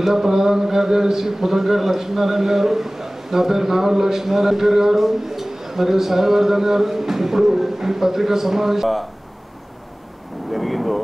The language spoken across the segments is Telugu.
జిల్లా ప్రధాన కార్యదర్శి పుదంగారు లక్ష్మీనారాయణ గారు నా పేరు నావల్ లక్ష్మీనారాయణ గారు మరియు సాయివర్ధన్ గారు. ఇప్పుడు ఈ పత్రికా సమావేశం జరిగిందో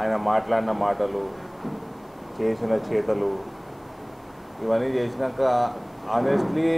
ఆయన మాట్లాడిన మాటలు చేసిన చేతలు ఇవన్నీ చేసినాక ఆనెస్ట్లీ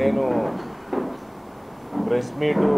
నేను ప్రెస్ మీటు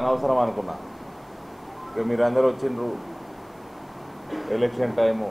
అనవసరం అనుకున్నా. ఇక మీరందరూ వచ్చిండ్రు. ఎలక్షన్ టైము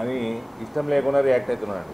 అని ఇష్టం లేకుండా రియాక్ట్ అవుతున్నాడు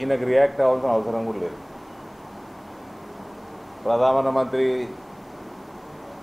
ఈయనకు రియాక్ట్ అవ్వాల్సిన అవసరం కూడా లేదు. ప్రధానమంత్రి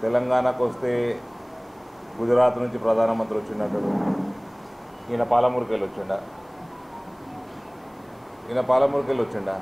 తెలంగాణకు వస్తే గుజరాత్ నుంచి ప్రధానమంత్రి వచ్చినట్టు ఈయన పాలమూరుకి వచ్చిండా ఈయన పాలమూరుకెళ్ళి వచ్చిండా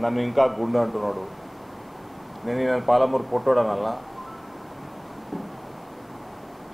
నన్ను ఇంకా గుండు అంటున్నాడు. నేను నన్ను పాలమూరు పొట్టోడనల్లా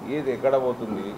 ఏది ఎక్కడ పోతుంది?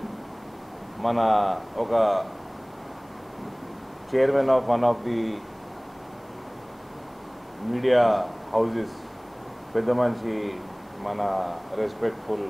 మన ఒక chairman of one of the media houses పెద్ద మనిషి మన రెస్పెక్ట్ఫుల్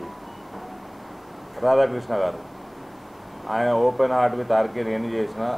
రాధాకృష్ణ గారు. ఆయన ఓపెన్ హార్ట్ విత్ ఆర్కే నేను చేసినా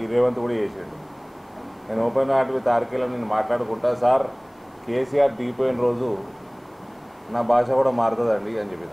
ఈ రేవంత్ కూడా చేసాడు. నేను ఓపెన్ హార్ట్ విత్ ఆర్కేలో నేను మాట్లాడుకుంటా సార్ కేసీఆర్ దిగిపోయిన రోజు నా భాష కూడా మారుతుందండి అని చెప్పిన.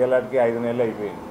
ఇలాంటికి ఐదు నెలలు అయిపోయింది.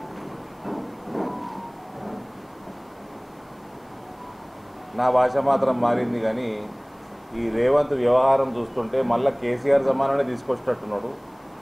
నా భాష మాత్రం మారింది కానీ ఈ రేవంత్ వ్యవహారం చూస్తుంటే మళ్ళీ కేసీఆర్ సమానమే తీసుకొచ్చేటట్టున్నాడు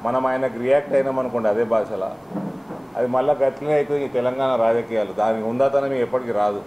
మనం ఆయనకు రియాక్ట్ అయినామనుకోండి అదే భాషలో. అది మళ్ళీ గట్లనే అవుతుంది ఈ తెలంగాణ రాజకీయాలు. దానికి ఉందాతనం ఎప్పటికీ రాదు.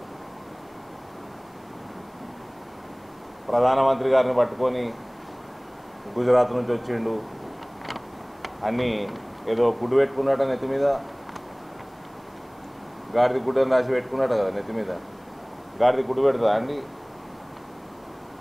ప్రధానమంత్రి గారిని పట్టుకొని గుజరాత్ నుంచి వచ్చిండు. అని ఏదో గుడ్డు పెట్టుకున్నాట నెత్తి మీద. గాడిది గుడ్డని రాసి పెట్టుకున్నాడు కదా నెత్తి మీద. గాడిది గుడ్డు పెడతా అండి?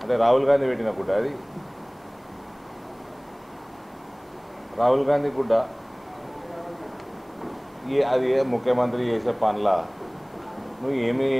అంటే రాహుల్ గాంధీ పెట్టిన గుడ్డ అది? రాహుల్ గాంధీ గుడ్డ? ఈ అది ముఖ్యమంత్రి చేసే పనుల? నువ్వు ఏమి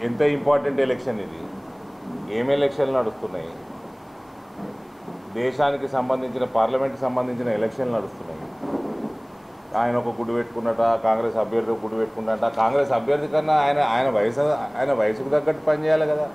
ఎంత ఇంపార్టెంట్ ఎలక్షన్ ఇది? ఏం ఎలక్షన్లు నడుస్తున్నాయి? దేశానికి సంబంధించిన పార్లమెంట్కి సంబంధించిన ఎలక్షన్లు నడుస్తున్నాయి. ఆయన ఒక గుడ్డు పెట్టుకున్నట కాంగ్రెస్ అభ్యర్థి ఒక గుడ్డు పెట్టుకున్నట. కాంగ్రెస్ అభ్యర్థి కన్నా ఆయన ఆయన వయసు ఆయన వయసుకు తగ్గట్టు పనిచేయాలి కదా.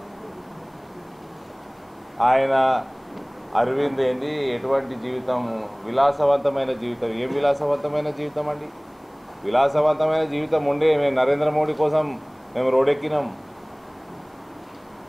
ఆయన అరవింద్ ఏంది? ఎటువంటి జీవితం? విలాసవంతమైన జీవితం. ఏం విలాసవంతమైన జీవితం అండి? విలాసవంతమైన జీవితం ఉండే మేము నరేంద్ర మోడీ కోసం మేము రోడెక్కినాం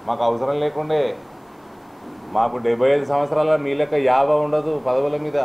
మాకు అవసరం లేకుండే. మాకు డెబ్బై ఐదు సంవత్సరాల మీ లెక్క యాభ ఉండదు పదవుల మీద.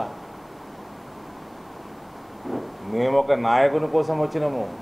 మేము ఒక నాయకుని కోసం వచ్చినాము.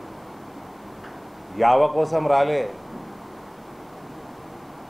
యావ కోసం రాలే.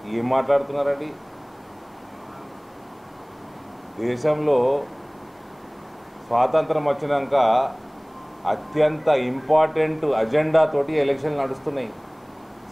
ఏం మాట్లాడుతున్నారండి? దేశంలో స్వాతంత్రం వచ్చినాక అత్యంత ఇంపార్టెంట్ అజెండా తోటి ఎలక్షన్లు నడుస్తున్నాయి.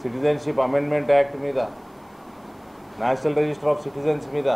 సిటిజన్షిప్ అమెండ్మెంట్ యాక్ట్ మీద. నేషనల్ రిజిస్టర్ ఆఫ్ సిటిజన్స్ మీద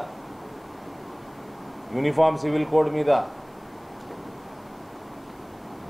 యూనిఫామ్ సివిల్ కోడ్ మీద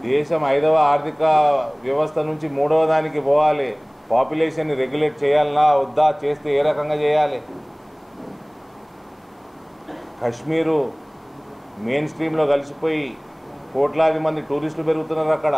దేశం ఐదవ ఆర్థిక వ్యవస్థ నుంచి మూడవ దానికి పోవాలి. పాపులేషన్ని రెగ్యులేట్ చేయాలన్నా వద్దా చేస్తే ఏ రకంగా చేయాలి? కశ్మీరు మెయిన్ స్ట్రీమ్లో కలిసిపోయి కోట్లాది మంది టూరిస్టులు పెరుగుతున్నారు అక్కడ.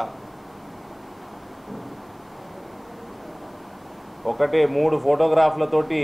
ఒకటే మూడు ఫోటోగ్రాఫ్లతోటి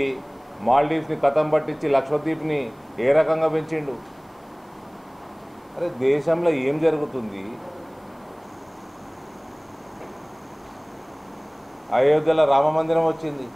మాల్డీవ్స్ని కథం పట్టించి లక్షద్వీప్ని ఏ రకంగా పెంచిండు? అరే దేశంలో ఏం జరుగుతుంది? అయోధ్యలో రామ మందిరం వచ్చింది.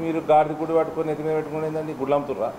మీరు గాడిద గుడి పట్టుకొని ఎత్తి మీద పెట్టుకుని ఏందండి? గుడ్లు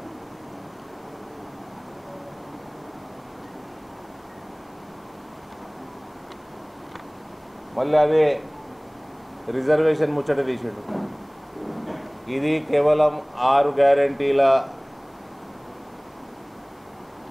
మళ్ళీ అదే రిజర్వేషన్ ముచ్చట తీసిండు. ఇది కేవలం ఆరు గ్యారంటీల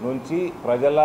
నుంచి ప్రజల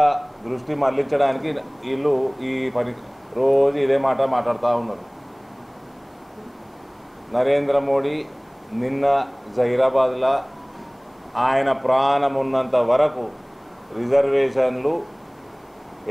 దృష్టి మళ్ళించడానికి వీళ్ళు ఈ పని రోజు ఇదే మాట మాట్లాడుతూ ఉన్నారు. నరేంద్ర మోడీ నిన్న జహీరాబాద్లో ఆయన ప్రాణం ఉన్నంత వరకు రిజర్వేషన్లు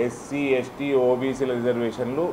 ఎస్సీ ఎస్టీ ఓబీసీల రిజర్వేషన్లు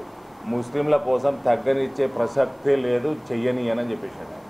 ముస్లింల కోసం తగ్గనిచ్చే ప్రసక్తే లేదు చెయ్యని అని చెప్పేసాడు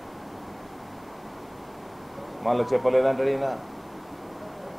మళ్ళీ చెప్పలేదంటాడు ఈయన?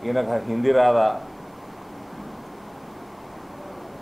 ఈయనకు హిందీ రాదా?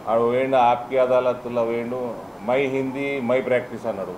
ఆడు వేయండు ఆప్కి అదాలత్లో వేయండు మై హిందీ మై ప్రాక్టీస్ అన్నాడు.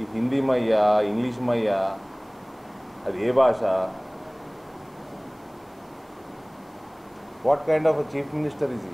ఈ హిందీ మయ్యా ఇంగ్లీష్ మయ్యా అది ఏ భాష? What kind of chief minister ఇది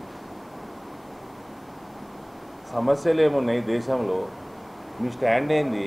సమస్యలు ఏమున్నాయి దేశంలో? మీ స్టాండ్ ఏంది?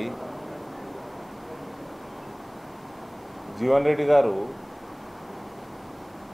జీవన్ రెడ్డి గారు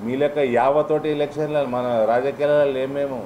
మీ లెక్క యావతోటి ఎలక్షన్ల మన రాజకీయాలలో ఏమేమో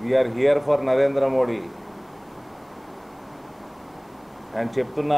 we are here for Narendra Modi అని చెప్తున్న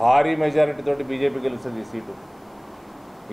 భారీ మెజారిటీ తోటి బీజేపీ గెలుస్తుంది ఈ సీటు.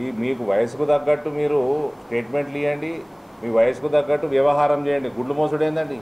ఈ మీకు వయసుకు తగ్గట్టు మీరు స్టేట్మెంట్లు ఇవ్వండి మీ వయసుకు తగ్గట్టు వ్యవహారం చేయండి గుడ్లు మోసుడు ఏందండి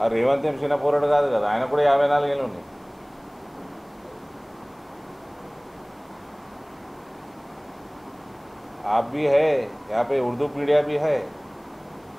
ఆ రేవంత్ ఏం చిన్న పోరాడు కాదు కదా ఆయన కూడా యాభై నాలుగేళ్ళు ఉన్నాయి आप भी है यहाँ पे उर्दू मीडिया भी है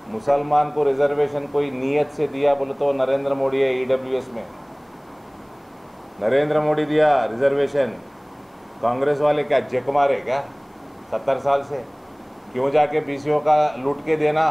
मुसलमान को रिजर्वेशन कोई नीयत से दिया बोले तो नरेंद्र मोदी है ईडब्ल्यूएस में नरेंद्र मोदी दिया रिजर्वेशन कांग्रेस वाले क्या जक मारे क्या सत्तर साल से क्यों जाके बीसीओ का लूट के देना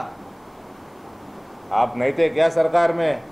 आप नहीं थे क्या सरकार में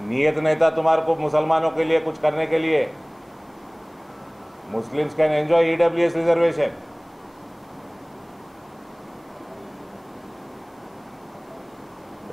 नियत नहीं था तुम्हारे को मुसलमानों के लिए कुछ करने के लिए Muslims can enjoy EWS reservation.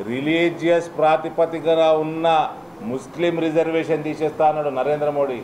Religious ప్రాతిపదికన ఉన్న ముస్లిం రిజర్వేషన్ తీసేస్తా అన్నాడు నరేంద్ర మోడీ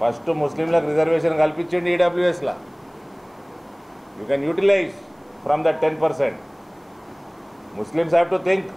ఫస్ట్ ముస్లింలకు రిజర్వేషన్ కల్పించండి ఈడబ్ల్యూఎస్లా you can utilize from the ten percent Muslims have to think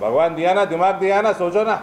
भगवान दिया ना दिमाग दिया ना सोचो ना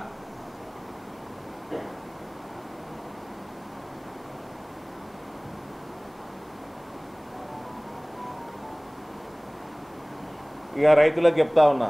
ఇక రైతులకు చెప్తా ఉన్నా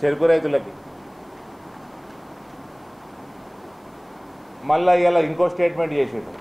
చెరుకు రైతులకి. మళ్ళా ఇలా ఇంకో స్టేట్మెంట్ చేసిండు.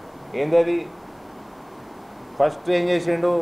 ఏందది? ఫస్ట్ ఏం చేసిండు?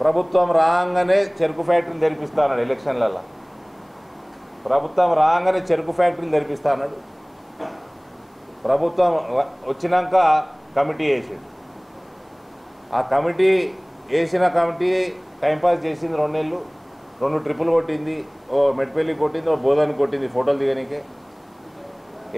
ప్రభుత్వం రాగానే చెరుకు ఫ్యాక్టరీలు తెరిపిస్తాడు ఎలక్షన్లలో ప్రభుత్వం రాగానే చెరుకు ఫ్యాక్టరీలు తెరిపిస్తాడు ప్రభుత్వం వచ్చినాక కమిటీ వేసిండు. ఆ కమిటీ వేసిన కమిటీ టైంపాస్ చేసింది రెండు నెలలు రెండు ట్రిపుల్ కొట్టింది ఓ మెట్పల్లి కొట్టింది ఓ బోధని కొట్టింది ఫోటోలు దిగనీకే.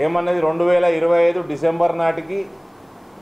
ఏమన్నది రెండు వేల ఇరవై ఐదు డిసెంబర్ నాటికి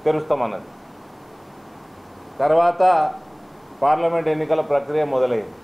తెరుస్తామన్నది. తర్వాత పార్లమెంట్ ఎన్నికల ప్రక్రియ మొదలైంది.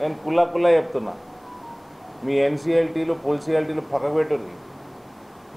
నేను కుల్ల కుల్ల చెప్తున్నా. మీ ఎన్సీఎల్టీలు పుల్సీఎల్టీలు పక్కబెట్టుర్రి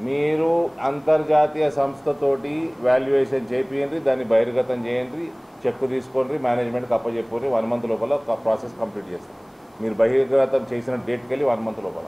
మీరు అంతర్జాతీయ సంస్థతోటి వాల్యుయేషన్ చేపియండి దాన్ని బహిర్గతం చేయండి చెక్కు తీసుకోండి మేనేజ్మెంట్కి అప్పచెప్పుర్రి వన్ మంత్ లోపల ఒక ప్రాసెస్ కంప్లీట్ చేస్తారు మీరు బహిర్గతం చేసిన డేట్కి వెళ్ళి వన్ మంత్ లోపల.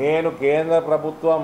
నేను కేంద్ర ప్రభుత్వం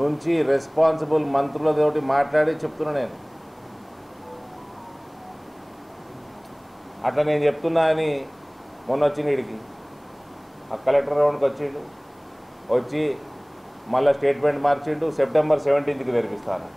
నుంచి రెస్పాన్సిబుల్ మంత్రులతోటి మాట్లాడి చెప్తున్నా నేను. అట్లా నేను చెప్తున్నా అని మొన్న వచ్చిండు ఇడికి ఆ కలెక్టర్ రౌండ్కి వచ్చిండు. వచ్చి మళ్ళీ స్టేట్మెంట్ మార్చిండు సెప్టెంబర్ సెవెంటీన్త్కి తెరిపిస్తాను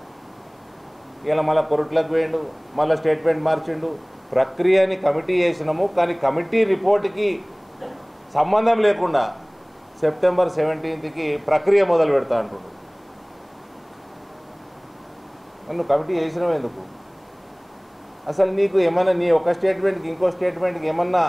ఇలా మళ్ళీ కొరుట్లకు పోయిండు మళ్ళీ స్టేట్మెంట్ మార్చిండు. ప్రక్రియని కమిటీ చేసినాము కానీ కమిటీ రిపోర్ట్కి సంబంధం లేకుండా సెప్టెంబర్ సెవెంటీన్త్కి ప్రక్రియ మొదలు పెడతా అంటుండు. నన్ను కమిటీ చేసినావు ఎందుకు? అసలు నీకు ఏమన్నా నీ ఒక స్టేట్మెంట్కి ఇంకో స్టేట్మెంట్కి ఏమన్నా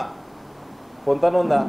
పొంతనుందా?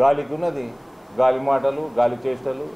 గాలికి ఉన్నది గాలి మాటలు గాలి చేష్టలు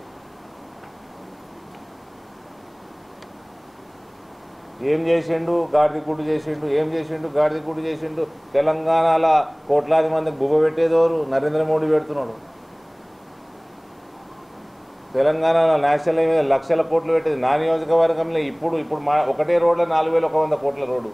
ఏం చేసిండు? గాడిద గుడ్డు చేసిండు. ఏం చేసిండు? గాడిద గుడ్డు చేసిండు. తెలంగాణలో కోట్లాది మందికి బువ్వ పెట్టేదోరు నరేంద్ర మోడీ పెడుతున్నాడు. తెలంగాణలో నేషనల్ హైవే మీద లక్షల కోట్లు పెట్టేది నా నియోజకవర్గంలో ఇప్పుడు. ఇప్పుడు మా ఒకటే రోడ్లో నాలుగు వేల ఒక వంద కోట్ల రోడ్డు.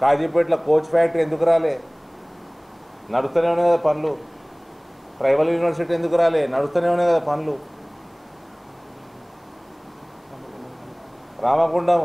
కాజీపేటలో కోచ్ ఫ్యాక్టరీ ఎందుకు రాలే? నడుస్తూనే ఉన్నాయి కదా పనులు. ట్రైబల్ యూనివర్సిటీ ఎందుకు రాలే? నడుస్తూనే ఉన్నాయి కదా పనులు. రామగుండం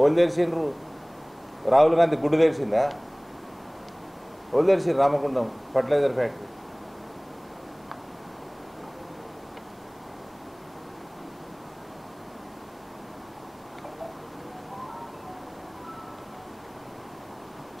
ఓళ్ళు తెలిసిండ్రు రాహుల్ గాంధీ గుడ్డు తెలిసిందా ఓళ్ళు తెలిసిండ్రు రామగుండం ఫర్టిలైజర్ ఫ్యాక్టరీ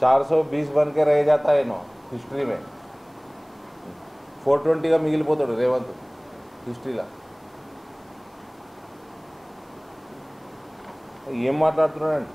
चार सौ बीस बन के रह जाता है नो हिस्ट्री में ఫోర్ ట్వంటీగా మిగిలిపోతాడు రేవంత్ హిస్టరీలో ఏం మాట్లాడుతున్నాడండి?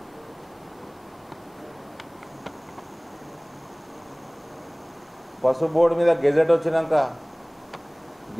పసు బోర్డు మీద గెజెట్ వచ్చినాక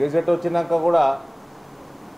గెజెట్ వచ్చినాక కూడా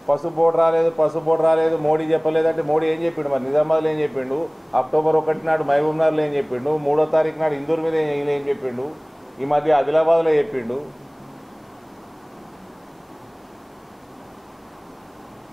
పసు బోర్డు రాలేదు పసు బోర్డు రాలేదు మోడీ చెప్పలేదంటే మోడీ ఏం చెప్పిండు మరి? నిజామాబాద్లో ఏం చెప్పిండు? అక్టోబర్ ఒకటి నాడు మహబూబ్నగర్లో ఏం చెప్పిండు? మూడో తారీఖు నాడు ఇందూరు మీద ఏం చెప్పిండు? ఈ మధ్య ఆదిలాబాద్లో చెప్పిండు?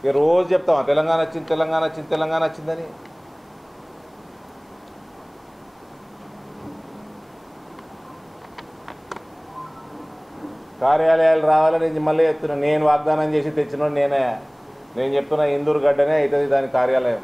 ఇక రోజు చెప్తాం తెలంగాణ వచ్చింది తెలంగాణ వచ్చింది తెలంగాణ వచ్చిందని. కార్యాలయాలు రావాలని నేను మళ్ళీ చెప్తున్నా నేను వాగ్దానం చేసి తెచ్చినాడు నేనే. నేను చెప్తున్నా ఇందూరు గడ్డనే అవుతుంది దాని కార్యాలయం.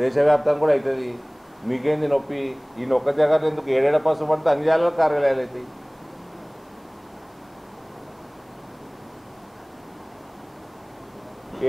దేశవ్యాప్తంగా కూడా అవుతుంది మీకేంది నొప్పి? ఈ నొక్క జగన్ ఎందుకు ఏడేడ పసు పడితే అన్ని జిల్లాల కార్యాలయాలు అవుతాయి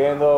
ఏందో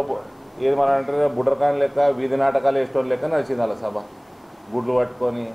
ఏది మనం అంటే బుడ్రకాయని లెక్క వీధి నాటకాలు వేసుకోని లెక్క నడిచింది అలా సభ. గుడ్లు పట్టుకొని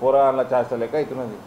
పురాణాల చేష్ట లెక్క అవుతున్నది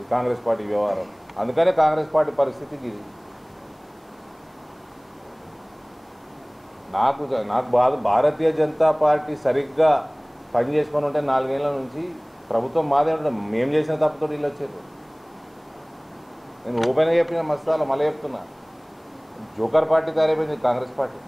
ఈ కాంగ్రెస్ పార్టీ వ్యవహారం. అందుకనే కాంగ్రెస్ పార్టీ పరిస్థితికి ఇది. నాకు నాకు బాధ భారతీయ జనతా పార్టీ సరిగ్గా పనిచేసుకొని ఉంటే నాలుగేళ్ళ నుంచి ప్రభుత్వం మాదే ఉంటుంది. మేము చేసిన తప్పుతో వీళ్ళు వచ్చారు. నేను ఓపెన్గా చెప్పిన మస్తాలు మళ్ళీ చెప్తున్నా. జోకర్ పార్టీ తయారైపోయింది కాంగ్రెస్ పార్టీ.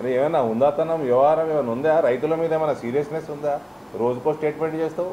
మరి ఏమైనా ఉందాతనం వ్యవహారం ఏమైనా ఉందా? రైతుల మీద ఏమైనా సీరియస్నెస్ ఉందా? రోజుకో స్టేట్మెంట్ చేస్తావు.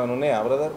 ఏమైనా ఉన్నాయా brother?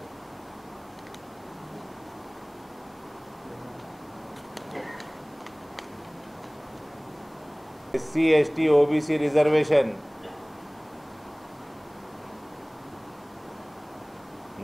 SC ST OBC reservation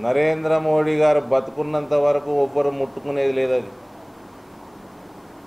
Narendra Modi garu బతుకున్నంత వరకు ఒవ్వరు ముట్టుకునేది లేదు అది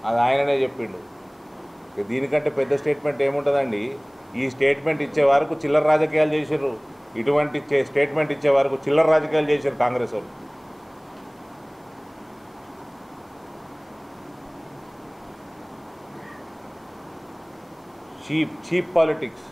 అది ఆయననే చెప్పిండు. దీనికంటే పెద్ద స్టేట్మెంట్ ఏముంటుందండి? ఈ స్టేట్మెంట్ ఇచ్చే వరకు చిల్లర రాజకీయాలు చేసిర్రు. ఇటువంటి స్టేట్మెంట్ ఇచ్చే వరకు చిల్లర రాజకీయాలు చేశారు కాంగ్రెస్ వాళ్ళు. Cheap cheap politics.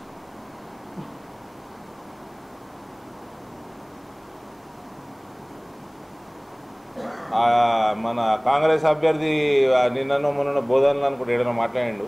మన కాంగ్రెస్ అభ్యర్థి ఆ, నిన్ననో మొన్న బోధనలు అనుకుంటే ఏదైనా మాట్లాడిండు.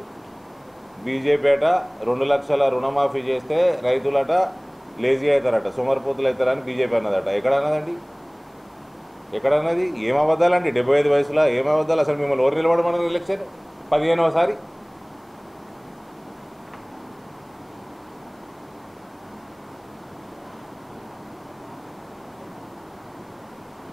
బీజేపీ అట రెండు లక్షల రుణమాఫీ చేస్తే రైతులట లేజీ అవుతారట సోమరిపోతులు అవుతారని బీజేపీ అన్నదట. ఎక్కడ అన్నదండి ఎక్కడ అన్నది ఏం అబద్ధాలండి? డెబ్బై ఐదు వయసులో? ఏం అబద్ధాలు? అసలు మిమ్మల్ని ఎవరు నిలబడమన్నారు ఎలక్షన్ పదిహేనవసారి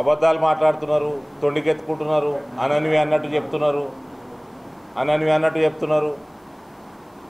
అబద్ధాలు మాట్లాడుతున్నారు తొండికెత్తుకుంటున్నారు అననివి అన్నట్టు చెప్తున్నారు అననివి అన్నట్టు చెప్తున్నారు.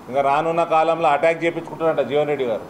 ఇంకా రానున్న కాలంలో అటాక్ చేయించుకుంటారట జీవన్ రెడ్డి గారు.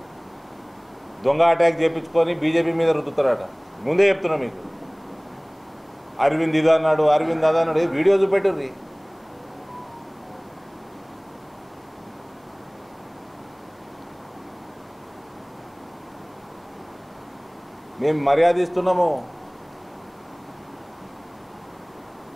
దొంగ అటాక్ చేయించుకొని బీజేపీ మీద రుద్దుతారట ముందే చెప్తున్నా మీకు. అరవింద్ ఇది అన్నాడు అరవింద్ అది అన్నాడు వీడియో చూపెట్టుర్రి. మేము మర్యాద ఇస్తున్నాము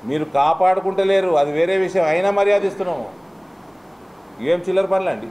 మీరు కాపాడుకుంటలేరు అది వేరే విషయం. అయినా మర్యాద ఇస్తున్నాము ఏం చిల్లర పనులండి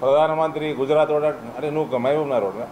ప్రధానమంత్రి గుజరాత్ వాడు అంటున్నాడు. అరే నువ్వు మహబూబ్నగర్ వాడుగా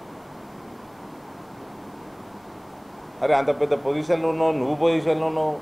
అరే అంత పెద్ద పొజిషన్లో ఉన్నావు నువ్వు పొజిషన్లో ఉన్నావు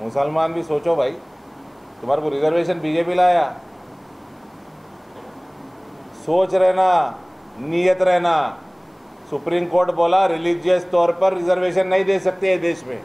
मुसलमान भी सोचो भाई तुम्हारे को रिजर्वेशन बीजेपी लाया। सोच रहना, नियत रहना। सुप्रीम कोर्ट बोला रिलीजियस तौर पर रिजर्वेशन नहीं दे सकते हैं देश में।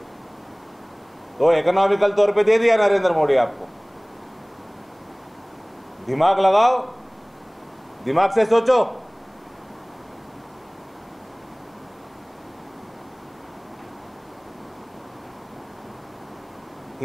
तो इकोनॉमिकल तौर पे दे दिया नरेंद्र मोदी आपको। दिमाग लगाओ। दिमाग से सोचो।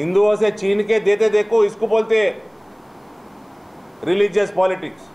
हिंदुओं से छीन के देते देखो, इसको बोलते रिलीजियस पॉलिटिक्स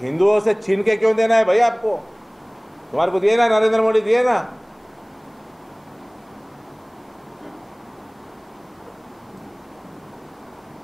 हिंदुओं से छीन के क्यों देना है भाई आपको? तुम्हारे को दिए ना नरेंद्र मोदी, दिए ना?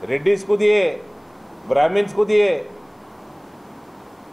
रेड्डीज को दिए, ब्राह्मण्स को दिए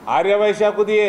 आर्य वैश्य को दिए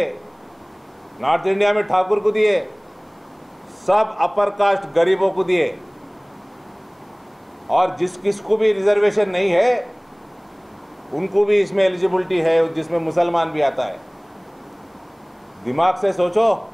नॉर्थ इंडिया में ठाकुर को दिए, सब अपर कास्ट गरीबों को दिए। और जिस किसको भी रिजर्वेशन नहीं है, उनको भी इसमें एलिजिबिलिटी है, जिसमें मुसलमान भी आता है। दिमाग से सोचो।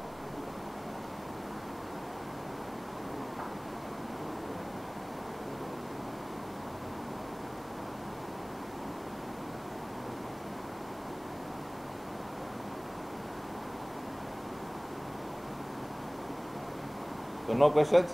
No questions?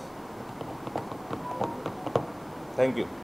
Thank you.